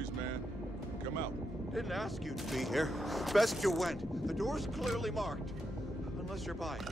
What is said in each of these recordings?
policeman. Come out. Didn't ask you to be here. Best you went. The door's clearly marked. Unless you're buying.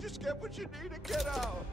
Just get what you need and get out.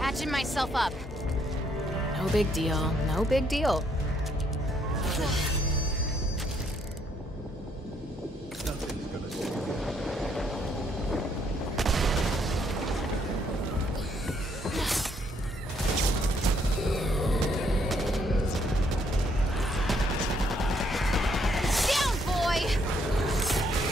Patching myself up. No big deal. No big deal.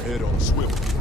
your head on a swivel.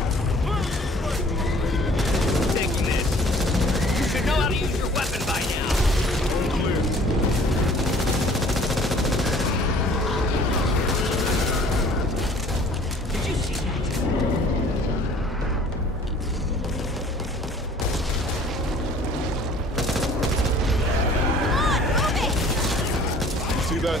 See that?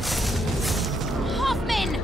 Hoffman!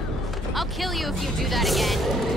I'll kill you if you do that again.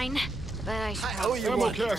I'm fine, but I should I owe you Ammo one. here.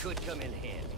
Could come in handy.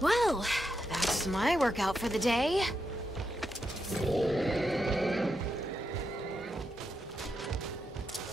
Well, that's my workout for the day.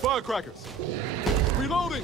Firecrackers! Reloading!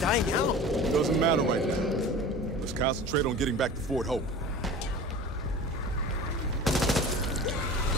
dying out. Doesn't matter right now. Let's concentrate on getting back to Fort Hope.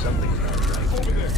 Something's not right. Over there!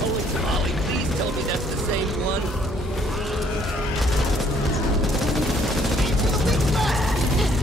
Holy please tell me that's the same one.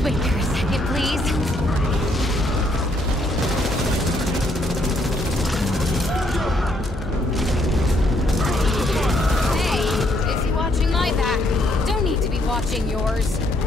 Wait there a second, please.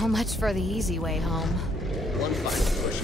So much for the easy way home. One final push.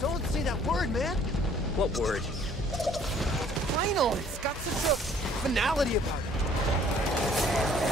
Don't say that word, man. What word? Final. It's got such a finality about it.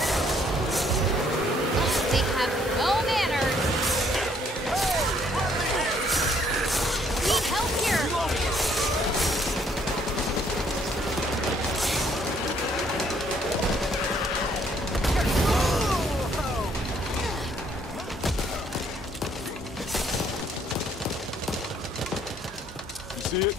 See it?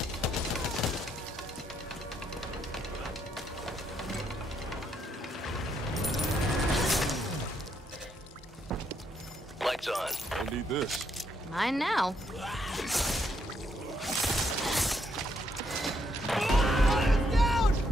Lights on. Don't need this. Mine now.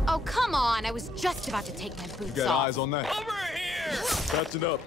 Oh, come on. I was just about to take my boots You got off. eyes on that? Over here! Catch it up.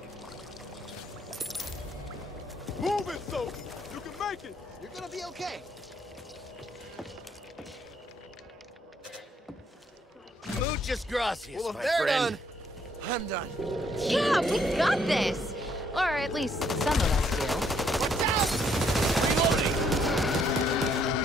Move it, so you can make it. You're gonna be okay. Muchas gracias, Well, if my they're friend. done, I'm done. Yeah, we got this. Or at least some of us do. Watch out! Reloading!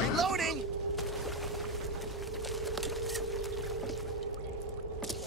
Reloading!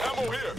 Ammo here.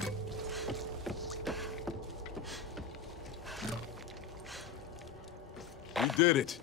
We did it,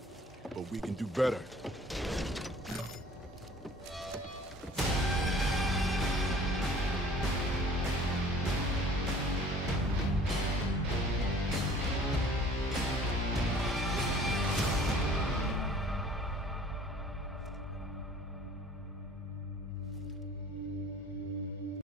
but we can do better.